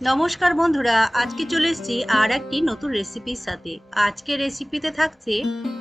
নমস্কার বন্ধুরা, আজকে চলে এসেছি আর একটি নতুন রেসিপির সাথে। আজকে রেসিপিতে থাকছে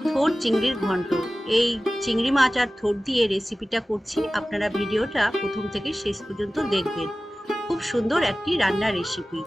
থোর চিংড়ির ঘন্ট। এই চিংড়ি মাছ আর থোর দিয়ে রেসিপিটা করছি। আপনারা ভিডিওটা প্রথম থেকে শেষ পর্যন্ত দেখবেন। খুব সুন্দর একটি রান্নার রেসিপি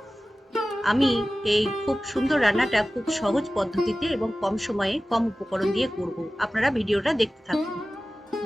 আমি এই খুব সুন্দর রান্নাটা খুব সহজ পদ্ধতিতে এবং কম সময়ে কম উপকরণ দিয়ে করব। আপনারা ভিডিওটা দেখতে থাকুন।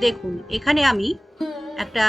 দেখুন, এখানে আমি একটা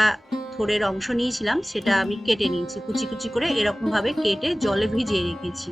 থোড়ের অংশ নিয়েছিলাম, সেটা আমি কেটে নিয়েছি। কুচি কুচি করে এরকম ভাবে কেটে জলে ভিজিয়ে রেখেছি।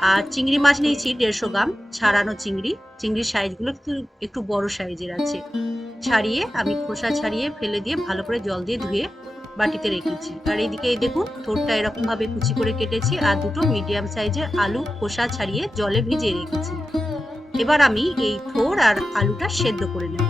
আর চিংড়ি মাছ নিয়েছি দেড়শো গ্রাম, ছাড়ানো চিংড়ি। চিংড়ির সাইজগুলো একটু একটু বড় সাইজের আছে। ছাড়িয়ে আমি খোসা ছাড়িয়ে ফেলে দিয়ে ভালো করে জল দিয়ে ধুয়ে বাটিতে রেখেছি। আর এইদিকে এই দেখুন, থোরটা এরকম ভাবে কুচি করে কেটেছি আর দুটো মিডিয়াম সাইজের আলু খোসা ছাড়িয়ে জলে ভিজিয়ে রেখেছি। এবার আমি এই থোর আর আলুটা সেদ্ধ করে নেব।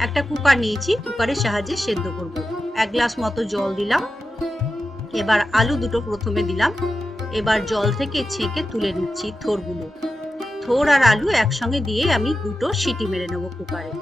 একটা কুকার নিয়েছি, কুকারের সাহায্যে সেদ্ধ করব। এক গ্লাস মতো জল দিলাম। এবার আলু দুটো প্রথমে দিলাম। এবার জল থেকে ছেঁকে তুলে নিচ্ছি থোরগুলো। থোর আর আলু একসঙ্গে দিয়ে আমি দুটো সিটি মেরে নেব কুকারে।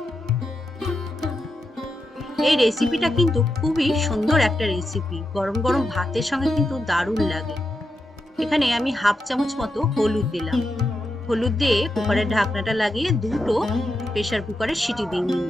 এই রেসিপিটা কিন্তু খুবই সুন্দর একটা রেসিপি। গরম গরম ভাতের সঙ্গে কিন্তু দারুণ লাগে। এখানে আমি হাফ চামচ মতো হলুদ দিলাম। হলুদ দিয়ে কুকারের ঢাকনাটা লাগিয়ে দুটো প্রেসার কুকারে সিটি দিয়ে নিই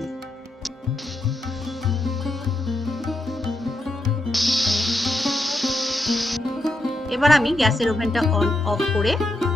এবার আমি গ্যাসের ওভেনটা অন অফ করে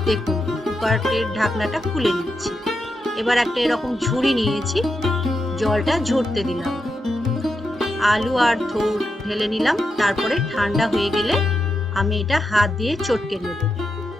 দেখুন, কুকারের ঢাকনাটা খুলে নিচ্ছি। এবার একটা এরকম ঝুড়ি নিয়েছি, জলটা ঝরতে দিলাম। আলু আর থোর ঢেলে নিলাম, তারপরে ঠান্ডা হয়ে গেলে আমি এটা হাত দিয়ে চটকে নেব।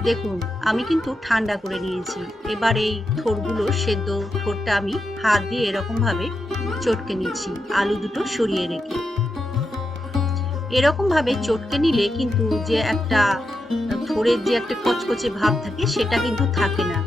দেখুন, আমি কিন্তু ঠান্ডা করে নিয়েছি। এবার এই থোরগুলো সেদ্ধ থোরটা আমি হাত দিয়ে এরকমভাবে চটকে নিচ্ছি, আলু দুটো সরিয়ে রেখে। এরকম ভাবে চটকে নিলে কিন্তু যে একটা থোড়ের যে একটা কচকচে ভাব থাকে সেটা কিন্তু থাকে না।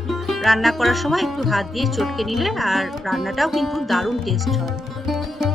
রান্না করার সময় একটু হাত দিয়ে চটকে নিলে আর রান্নাটাও কিন্তু দারুণ টেস্ট হয়।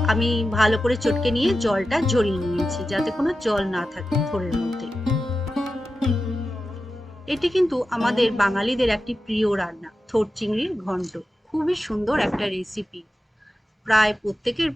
আমি ভালো করে চটকে নিয়ে জলটা ঝরিয়ে নিয়েছি যাতে কোনো জল না থাকে থোড়ের মধ্যে। এটি কিন্তু আমাদের বাঙালিদের একটি প্রিয় রান্না থোর চিংড়ির ঘন্ট। খুবই সুন্দর একটা রেসিপি প্রায় প্রত্যেকের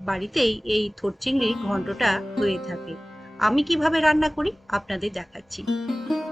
বাড়িতেই এই থোর চিংড়ির ঘন্টটা হয়ে থাকে। আমি কীভাবে রান্না করি আপনাদের দেখাচ্ছি।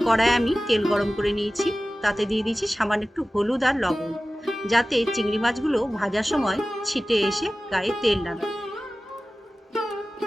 কড়াই আমি তেল গরম করে নিয়েছি। তাতে দিয়ে দিয়েছি সামান্য একটু হলুদ আর লবণ, যাতে চিংড়ি মাছগুলো ভাজার সময় ছিটে এসে গায়ে তেল না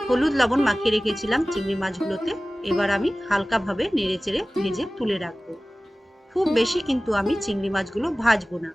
হলুদ লবণ মাখিয়ে রেখেছিলাম চিংড়ি মাছগুলোতে। এবার আমি হালকাভাবে নেড়ে চেড়ে ভেজে তুলে রাখব। খুব বেশি কিন্তু আমি চিংড়ি মাছগুলো ভাজবো না।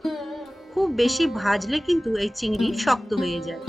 খুব বেশি ভাজলে কিন্তু এই চিংড়ি শক্ত হয়ে যায়।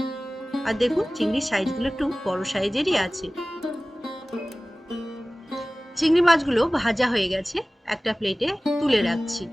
আর দেখুন চিংড়ির সাইজগুলো একটু বড় সাইজেরই আছে। চিংড়ি মাছগুলো ভাজা হয়ে গেছে, একটা প্লেটে তুলে রাখছি।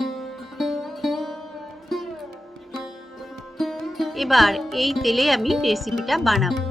এবার এই তেলে আমি রেসিপিটা বানাবো।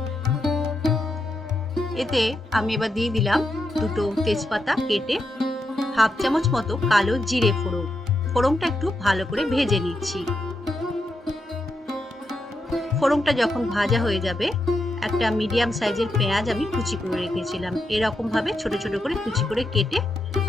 এতে আমি এবার দিয়ে দিলাম দুটো তেজপাতা কেটে হাফ চামচ মতো কালো জিরে ফোড়ন। ফোড়নটা একটু ভালো করে ভেজে নিচ্ছি। ফোড়নটা যখন ভাজা হয়ে যাবে, একটা মিডিয়াম সাইজের পেঁয়াজ আমি কুচি করে রেখেছিলাম। এরকম ভাবে ছোট ছোট করে কুচি করে কেটে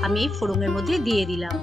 আমি এই ফোড়নের মধ্যে দিয়ে দিলাম।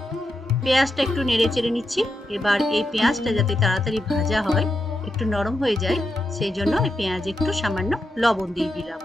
পেঁয়াজটা একটু নেড়ে চেড়ে নিচ্ছি। এবার এই পেঁয়াজটা যাতে তাড়াতাড়ি ভাজা হয়, একটু নরম হয়ে যায়, সেই জন্য এই পেঁয়াজ একটু সামান্য লবণ দিয়ে দিলাম।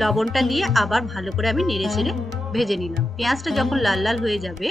লবণটা দিয়ে আবার ভালো করে আমি নেড়ে চেড়ে ভেজে নিলাম। পেঁয়াজটা যখন লাল লাল হয়ে যাবে,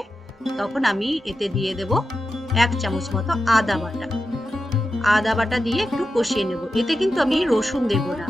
তখন আমি এতে দিয়ে দেব এক চামচ মতো আদা বাটা। আদা বাটা দিয়ে একটু কষিয়ে নেব। এতে কিন্তু আমি রসুন দেব না।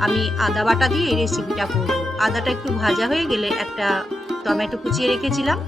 আমি আদা বাটা দিয়ে এই রেসিপিটা করব। আদাটা একটু ভাজা হয়ে গেলে একটা টমেটো কুচিয়ে রেখেছিলাম।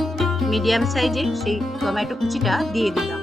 মিডিয়াম সাইজে সেই টমেটো কুচিটা দিয়ে দিলাম।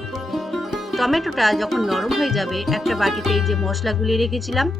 টমেটোটা যখন নরম হয়ে যাবে, একটা বাটিতে যে মশলাগুলি রেখেছিলাম,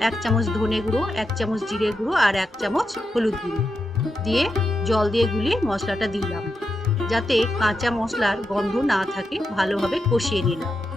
এক চামচ ধনে গুঁড়ো, এক চামচ জিরে গুঁড়ো আর এক চামচ হলুদ গুঁড়ো দিয়ে জল দিয়ে গুলিয়ে মশলাটা দিলাম। যাতে কাঁচা মশলার গন্ধ না থাকে, ভালোভাবে কষিয়ে নিলাম।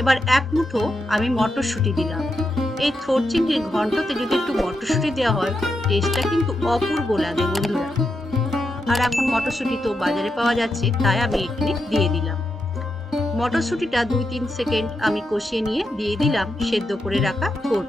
এবার এক মুঠো আমি মটরশুঁটি দিলাম। এই থোর চিংড়ির ঘন্টতে যদি একটু মটরশুঁটি দেওয়া হয়, টেস্টটা কিন্তু অপূর্ব লাগে বন্ধুরা। আর এখন মটরশুঁটি তো বাজারে পাওয়া যাচ্ছে, তাই আমি এখানে দিয়ে দিলাম। মটরশুঁটিটা দুই তিন সেকেন্ড আমি কষিয়ে নিয়ে দিয়ে দিলাম সেদ্ধ করে রাখা থোর।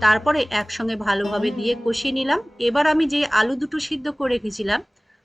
তারপরে একসঙ্গে ভালোভাবে দিয়ে কষিয়ে নিলাম। এবার আমি যে আলু দুটো সিদ্ধ করে রেখেছিলাম,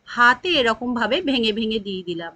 হাতে এরকমভাবে ভেঙে ভেঙে দিয়ে দিলাম।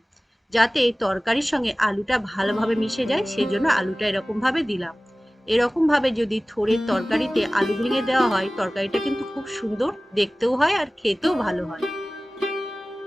যাতে তরকারির সঙ্গে আলুটা ভালোভাবে মিশে যায় সেই জন্য আলুটা এরকম ভাবে দিলাম। এরকমভাবে যদি থোড়ের তরকারিতে আলু ভেঙে দেওয়া হয়, তরকারিটা কিন্তু খুব সুন্দর, দেখতেও হয় আর খেতেও ভালো হয়।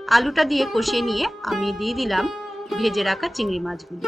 আলুটা দিয়ে কষিয়ে নিয়ে আমি দিয়ে দিলাম ভেজে রাখা চিংড়ি মাছগুলো।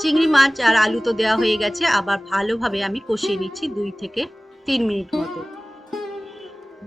চিংড়ি মাছ আর আলু তো দেওয়া হয়ে গেছে, আবার ভালোভাবে আমি কষিয়ে নিচ্ছি দুই থেকে তিন মিনিট মতো।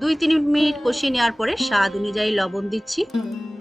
দুই তিন মিনিট কষিয়ে নেওয়ার পরে স্বাদ অনুযায়ী লবণ দিচ্ছি।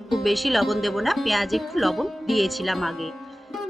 খুব বেশি লবণ দেব না, পেঁয়াজ একটু লবণ দিয়েছিলাম আগে।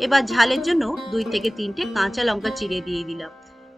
এবার ঝালের জন্য দুই থেকে তিনটে কাঁচা লঙ্কা চিড়ে দিয়ে দিলাম।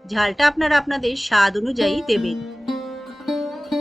ঝালটা আপনারা আপনাদের স্বাদ অনুযায়ী দেবেন।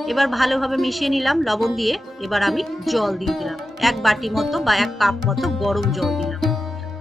এবার ভালোভাবে মিশিয়ে নিলাম লবণ দিয়ে, এবার আমি জল দিয়ে দিলাম। এক বাটি মতো বা এক কাপ মতো গরম জল দিলাম।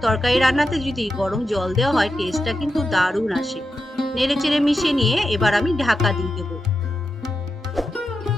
তরকারি রান্নাতে যদি গরম জল দেওয়া হয় টেস্টটা কিন্তু দারুণ আসে। নেড়ে চেড়ে মিশিয়ে নিয়ে এবার আমি ঢাকা দিয়ে দেবো।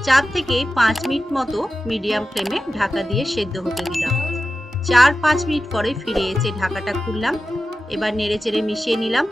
চার থেকে পাঁচ মিনিট মতো মিডিয়াম ফ্লেমে ঢাকা দিয়ে সেদ্ধ হতে দিলাম। চার পাঁচ মিনিট পরে ফিরে এসে ঢাকাটা খুললাম, এবার নেড়ে চেড়ে মিশিয়ে নিলাম।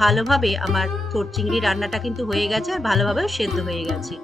ভালোভাবে আমার থোর চিংড়ি রান্নাটা কিন্তু হয়ে গেছে আর ভালোভাবে সেদ্ধ হয়ে গেছে।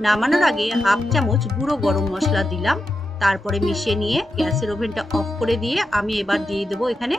নামানোর আগে হাফ চামচ গুঁড়ো গরম মশলা দিলাম। তারপরে মিশিয়ে নিয়ে গ্যাসের ওভেনটা অফ করে দিয়ে আমি এবার দিয়ে দেবো এখানে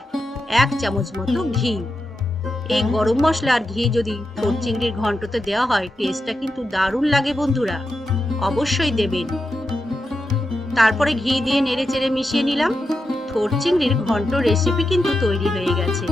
এক চামচ মতো ঘি। এই গরম মশলা আর ঘি যদি থোর চিংড়ির ঘন্টতে দেওয়া হয় টেস্টটা কিন্তু দারুণ লাগে বন্ধুরা। অবশ্যই দেবেন। তারপরে ঘি দিয়ে নেড়ে চেড়ে মিশিয়ে নিলাম। থোর চিংড়ির ঘন্ট রেসিপি কিন্তু তৈরি হয়ে গেছে।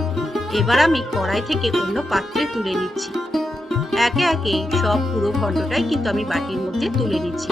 এবার আমি কড়াই থেকে অন্য পাত্রে তুলে নিচ্ছি। একে একে সব পুরো ঘন্টটাই কিন্তু আমি বাটির মধ্যে তুলে নিচ্ছি।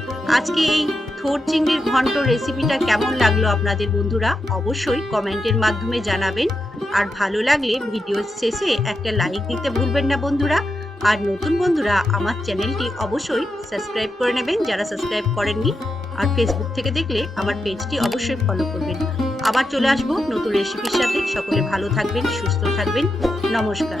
আজকে এই থোর চিংড়ির ঘন্ট রেসিপিটা কেমন লাগল আপনাদের বন্ধুরা? অবশ্যই কমেন্টের মাধ্যমে জানাবেন। আর ভালো লাগলে ভিডিও শেষে একটা লাইক দিতে ভুলবেন না বন্ধুরা। আর নতুন বন্ধুরা, আমার চ্যানেলটি অবশ্যই সাবস্ক্রাইব করে নেবেন যারা সাবস্ক্রাইব করেননি। আর ফেসবুক থেকে দেখলে আমার পেজটি অবশ্যই ফলো করবেন। আবার চলে আসব নতুন রেসিপির সাথে। সকলে ভালো থাকবেন, সুস্থ থাকবেন। নমস্কার।